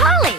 Holly.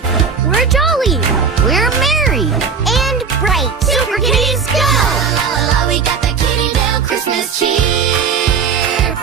We're jolly. We're merry. And bright. SuperKitties go! La la la, we got the Kittydale Christmas cheer.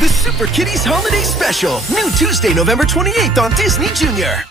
The SuperKitties Holiday Special. New Tuesday, November 28th on Disney Junior.